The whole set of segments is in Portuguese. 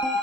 thank you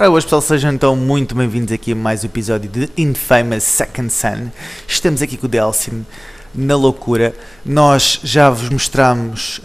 Ora, hoje pessoal, sejam então muito bem-vindos aqui a mais um episódio de Infamous Second Son. Estamos aqui com o Delsin na loucura. Nós já vos mostramos uh,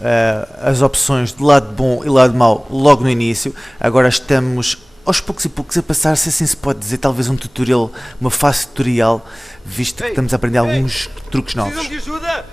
as opções de lado bom e lado mau logo no início. Agora estamos aos poucos e poucos a passar, se assim se pode dizer, talvez um tutorial, uma fase tutorial, visto que estamos a aprender alguns truques novos. De ajuda?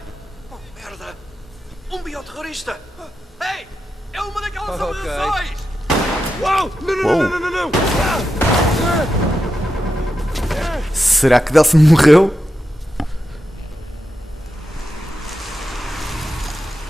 Oh, merda! Um bioterrorista! Ei! É uma daquelas Ok. aberrações! Uou. Será que Delsin morreu?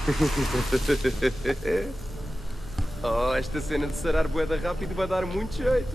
Oh, esta cena de sarar boeda rápido vai dar muito jeito.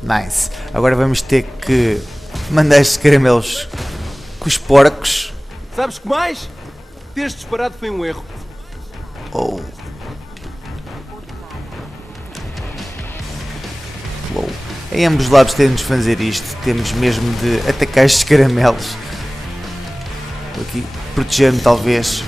Nice. Agora vamos ter que mandar estes caramelos com os porcos. Sabes que mais? Teres disparado foi um erro. Oh. Uou. Em ambos os lados temos de fazer isto. Temos mesmo de atacar estes caramelos. Vou aqui proteger-me talvez.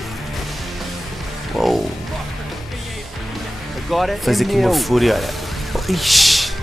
Uou. Agora Faz é aqui meu. uma fúria, olha. Ixi.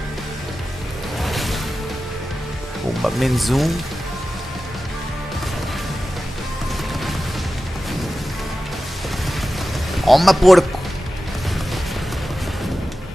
Uma, menos um. Toma, porco.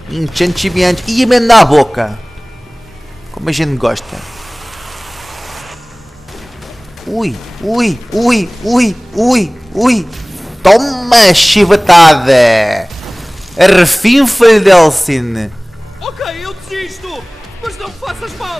Inchantibiante. E emenda a boca. Como a gente gosta. Ui, ui, ui, ui, ui, ui. Toma, chibatada. Refinfa-lhe, Delcine. Ok, eu desisto! Mas não me faças mal!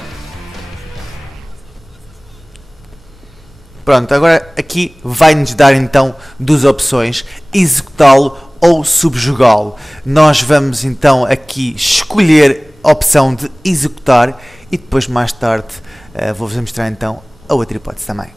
Pronto, agora aqui vai-nos dar então duas opções, executá-lo ou subjugá-lo. Nós vamos então aqui escolher a opção de executar e depois mais tarde eh, vou-vos mostrar então a outra hipótese também.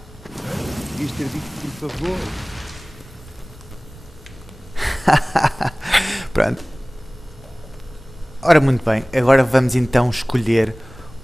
Devias ter dito, por favor. Pronto. Ora, muito bem, agora vamos então escolher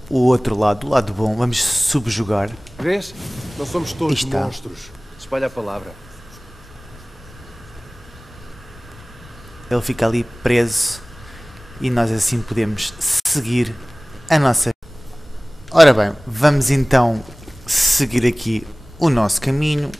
o outro lado, o lado bom, vamos subjugar. Vês? Não somos todos está. monstros. Espalha a palavra. ele fica ali preso e nós assim podemos seguir a nossa. Ora bem, vamos então seguir aqui o nosso caminho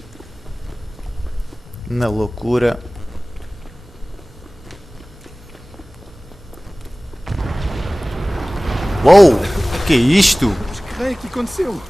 na loucura. Uou! O que é isto? Mas que raio é que aconteceu?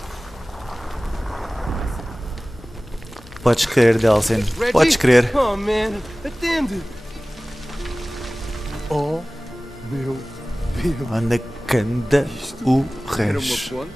Podes crer, Delsen. Reggie? Podes crer. Oh, man. Atende. Oh, meu Deus. Onde é que anda o uma resto? ponte?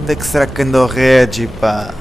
Onde é que será que anda o Reggie, pá?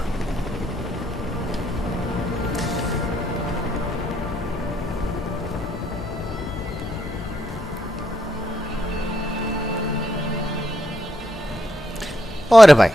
Ora bem,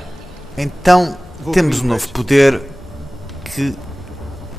então Vou temos um novo poder que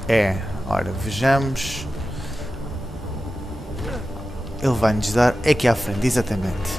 é, ora vejamos, ele vai-nos dar é aqui à frente, exatamente.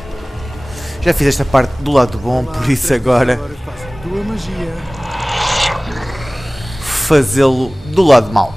Já fiz esta parte do lado bom, por isso agora faça a tua magia. fazê-lo do lado mau.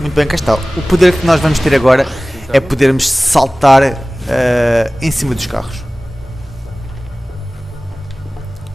Muito bem, cá está. O poder que nós vamos ter agora é podermos saltar eh, em cima dos carros.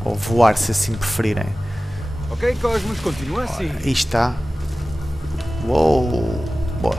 Ou voar, se assim preferirem. Ok, Cosmos, continua assim. Aí está. Uou! Boa.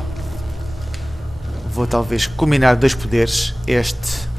Vou talvez combinar dois poderes. Este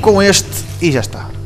com este e já está.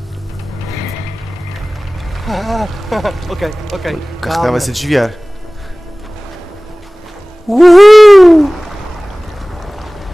Ok, ok. O carro estava-se a desviar.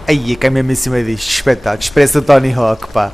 Aí, cai mesmo em cima disto. Espetáculo. Expressa Tony Hawk, pá.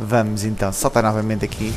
Vamos então saltar novamente aqui.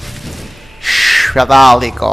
Espetálico!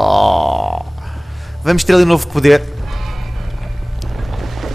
Vamos ter ali um novo poder.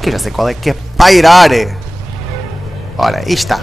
Que eu já sei qual é que é pairar. Ora, aí está.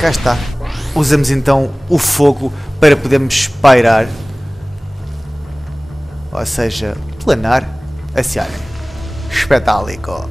Cá está. Usamos então o fogo para podermos pairar. Ou seja, planar, aciar. Espetálico.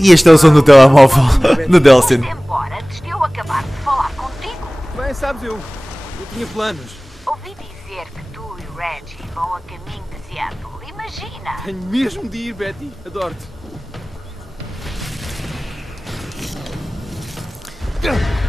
E este é o som do telemóvel no Delsin. embora antes de eu acabar de falar contigo. Bem, sabes, eu. Eu tinha planos. Ouvi dizer que tu e Reggie vão a caminho de Seattle. Imagina! Tenho mesmo de ir, Betty. Adoro-te.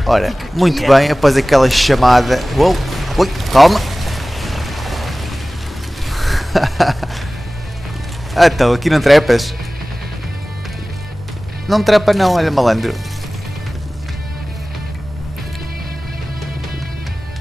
Ora, muito bem, após aquela chamada. Uou, ui, calma. ah, então, aqui não trepas. Não trepa não, olha malandro.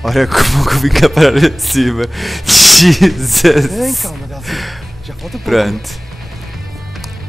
Ora, como que eu vim cá parar acima? Jesus! calma, Delphi. Já falta pouco. Pronto.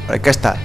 Ora, cá está.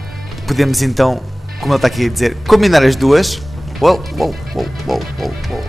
Podemos então, como ele está aqui a dizer, combinar as duas. Uou, uou, uou, uou, uou, uou.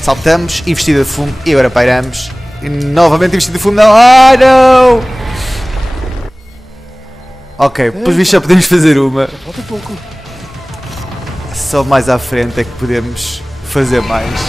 Saltamos, investida de fumo e agora pairamos. E novamente investida de fumo, não! Ah, não! Ok, depois visto já podemos fazer uma. Falta pouco. Só mais à frente é que podemos fazer mais.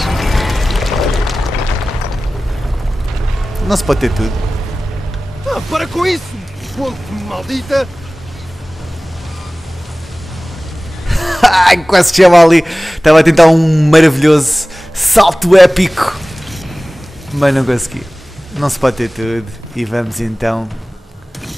Não se pode ter tudo. Ah, para com isso! Ponte maldita! Ai, quase chama ali. Estava a tentar um maravilhoso salto épico. Mas não consegui. Não se pode ter tudo. E vamos então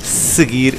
seguir.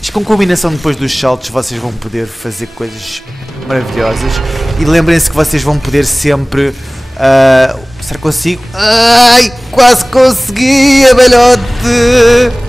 Isto com combinação depois dos saltos vocês vão poder fazer coisas maravilhosas. E lembrem-se que vocês vão poder sempre. ah, será que consigo? Ai, quase consegui, abelhote!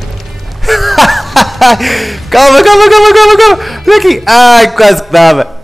calma, calma, calma, calma, calma! Olha aqui! Ai, quase que dava!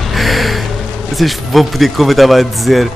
Vocês vão poder, como eu estava a dizer,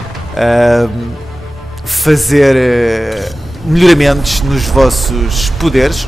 fazer eh, melhoramentos nos vossos poderes.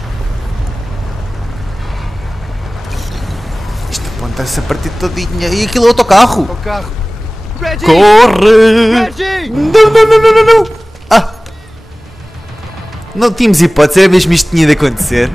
Isto aponta-se a partir todinha. E aquilo é autocarro! Ao carro. Reggie! Corre! Reggie! Não, não, não, não, não, não! Não tínhamos hipótese, era mesmo isto que tinha de acontecer.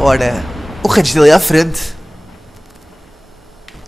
Ora, o Regis está ali à frente.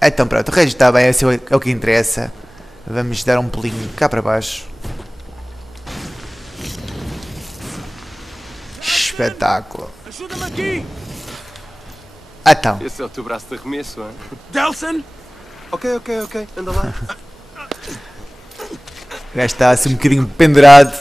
Então pronto, o Regis está bem, esse é o- é o que interessa. Vamos dar um pulinho cá para baixo. Espetáculo. Ajuda-me aqui! Então, Esse é o teu braço de arremesso, hein? Delson! Ok, ok, ok. Anda lá. o gajo está assim um bocadinho pendurado.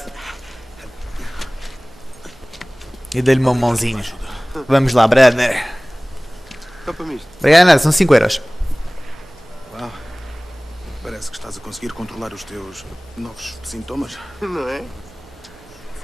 E dei-lhe uma mãozinha. Vamos lá, isto. Obrigado, nada, são 5 euros. Parece que estás a conseguir controlar os teus novos sintomas. Não é?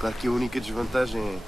Claro que a única desvantagem é.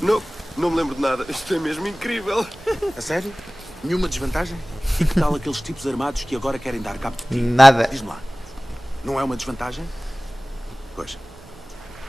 Não, não me lembro de nada. Isto é mesmo incrível. A sério? Nenhuma desvantagem? E que tal aqueles tipos armados que agora querem dar cabo de ti? Nada. Diz-me lá. Não é uma desvantagem? Pois.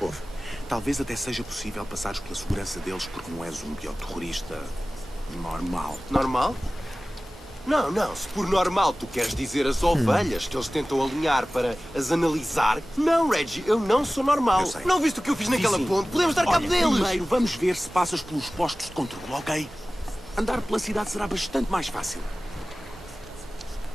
Ouve. Talvez até seja possível passares pela segurança deles porque não és um bioterrorista normal. Normal? Não, não. Se por normal tu queres dizer as ovelhas que eles tentam alinhar para as analisar. Não, Reggie, eu não sou normal. Não viste o que eu fiz naquela Sim, sim. ponte? Podemos dar cabo Olha, deles. Primeiro vamos ver se passas pelos postos de controle, ok? Andar pela cidade será bastante mais fácil.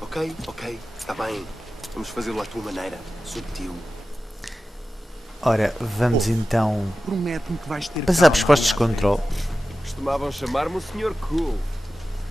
Ok, ok. Está bem. Vamos fazê-lo à tua maneira. Subtil. Ora, vamos então Promete-me que vais ter passar para os postos de controle. Costumavam chamar-me o Sr. Cool.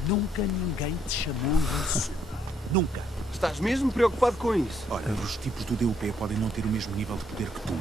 Nunca ninguém te chamou isso. Nunca. Estás mesmo preocupado com isso? Olha, os tipos do DUP podem não ter o mesmo nível de poder que tu,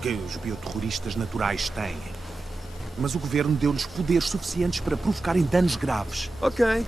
que os bioterroristas naturais têm. Mas o governo deu-lhes poderes suficientes para provocarem danos graves. Ok.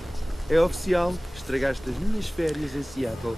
É oficial. Estragaste as minhas férias em Seattle.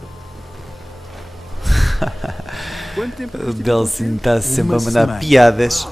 Quanto tempo O Delsin está sempre a mandar semana. piadas.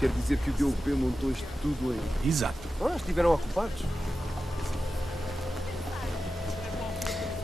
Quer dizer que o DUP montou isto tudo em... Exato. Ah, estiveram ocupados.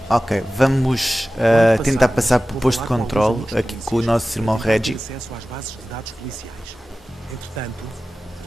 Ok, vamos uh, tentar passar para o posto de controle aqui com o nosso irmão Reggie. Entretanto,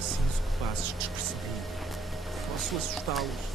preciso que passes despercebido. Posso assustá-los.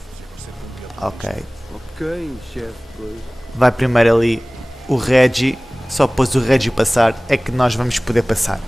Ok. Ok, chefe, pois. Vai primeiro ali o Reggie. Só depois o Reggie passar é que nós vamos poder passar.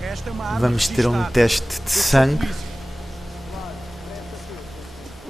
É Vamos ter um teste de sangue.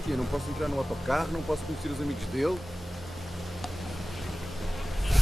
eu não posso entrar no autocarro, não posso conhecer os amigos dele.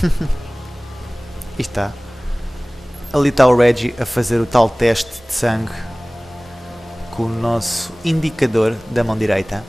E está. Ali está o Reggie a fazer o tal teste de sangue com o nosso indicador da mão direita.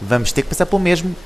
Vamos ter que passar pelo mesmo.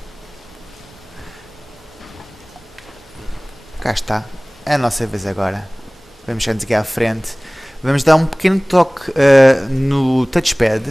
Cá está. É a nossa vez agora. Vamos chegar aqui à frente. Vamos dar um pequeno toque eh, no touchpad.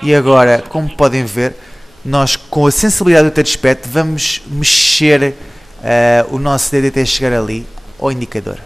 E agora, como podem ver, nós com a sensibilidade do touchpad vamos mexer eh, o nosso dedo até chegar ali ao indicador.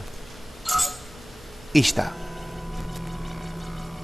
E está.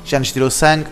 Já nos tirou sangue.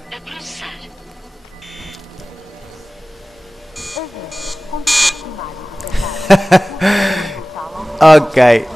A. Ok.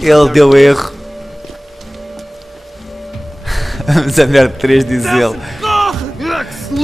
Ele deu erro. Vamos andar de 3, diz ele.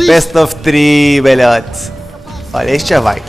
Best of 3, velhote. Olha, este já vai.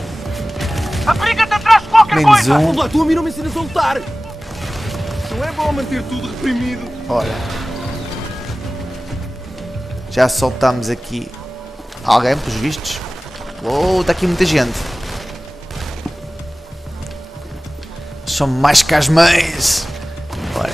Menos coisa! um. Tu a mim não me ensinas a lutar! Não é bom manter tudo reprimido. Olha. Já soltamos aqui alguém, pelos vistos. Uou, está aqui muita gente. São mais que as mães. Olha.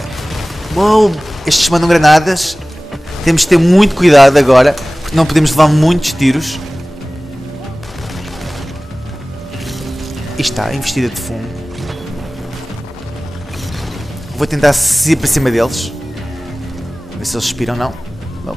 Uou, estes mandam granadas. Temos de ter muito cuidado agora, porque não podemos levar muitos tiros. Está, investida de fumo. Vou tentar ir para cima deles. Ver se eles respiram não. Não.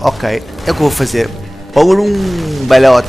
Ok, é o que eu vou fazer. Por um balhote.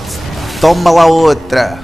Toma lá outra.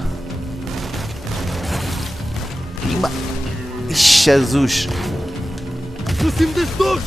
Ixi, Jesus.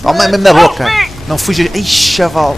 Toma mesmo na boca. Não fujas. Ixi, chaval.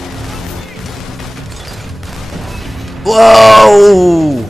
Uou!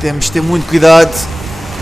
Temos de ter muito cuidado.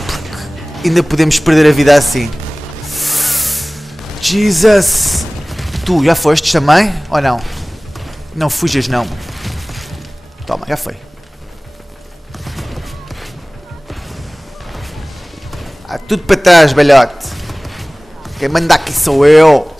Porque ainda podemos perder a vida assim. Jesus! Tu já foste também? Ou não? Não fujas não. Toma, já foi. Ah, tudo para trás, velhote. Quem manda aqui sou eu.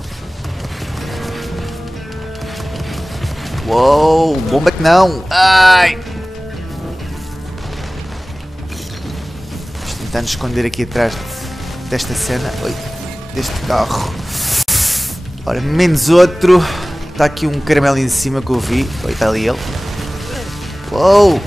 Uou, bomba que não. Ai! Vamos tentar nos esconder aqui atrás de- desta cena. Oi, deste carro. Ora, menos outro. Está aqui um caramelo em cima que eu vi. Oi, está ali ele. Uou!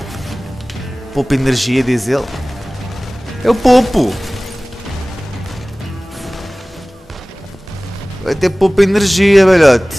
Poupa energia, diz ele. Eu poupo! Vai ter poupa energia, velhote.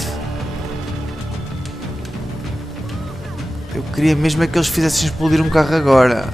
Queria mesmo é que eles fizessem explodir um carro agora.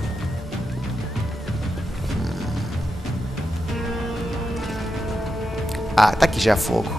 Ah, tá aqui já fogo.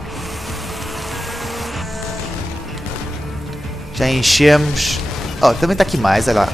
Já enchemos. Oh, também tá aqui mais, olha lá.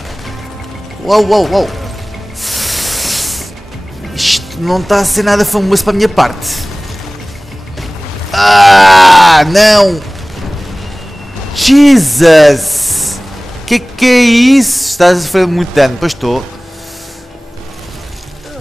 Uou, uou, uou. Isto não está a ser nada famoso para a minha parte. Ah, não! Jesus! Que que é isso? Estás a sofrer muito dano, pois estou.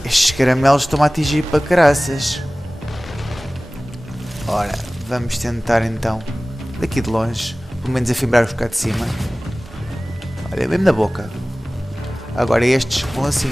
Estes caramelos estão a atingir para caraças. Ora, vamos tentar então, daqui de longe, pelo menos afimbrar os cá de cima. Olha, mesmo na boca. Agora estes vão assim.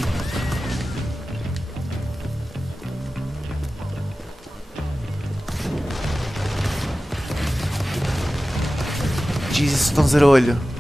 Jesus, estão zarolho. Já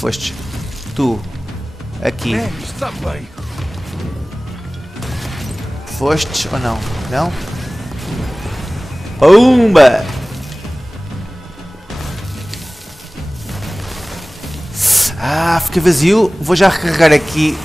foste. Tu. Aqui. É, isto está bem. Fostes ou não? Não? Pumba! Ah, fica vazio. Vou já recarregar aqui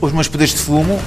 os meus poderes de fumo.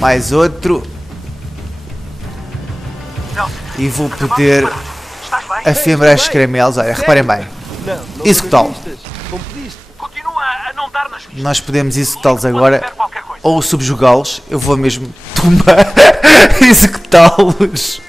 Mais outro. E vou poder afiembrar estes caramelos. Olha, reparem bem. Não, não Executá-lo. me pediste, Como pediste. Continua a não dar nas Nós podemos executá-los agora ou subjugá-los. Eu vou mesmo tumbar, executá-los.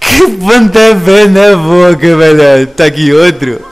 Que pontapé na boca, velho. Está aqui outro.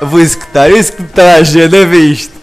Eu vou executar, eu executar a gente, a ver isto.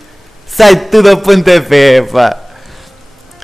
Sai tudo ao pontapé, pá.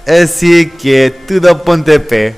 Assim é que é, tudo ao pontapé.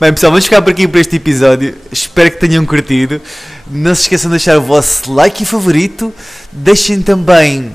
Bem pessoal, vamos ficar por aqui por este episódio. Espero que tenham curtido. Não se esqueçam de deixar o vosso like e favorito. Deixem também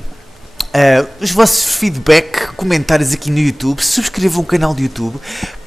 eh, os vossos feedback, comentários aqui no YouTube. Subscrevam o canal do YouTube.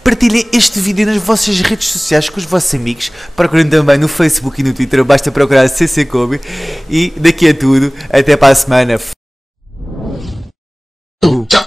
Partilhem este vídeo nas vossas redes sociais com os vossos amigos. Procurem também no Facebook e no Twitter. Basta procurar CC Kobe. E daqui é tudo. Até para a semana.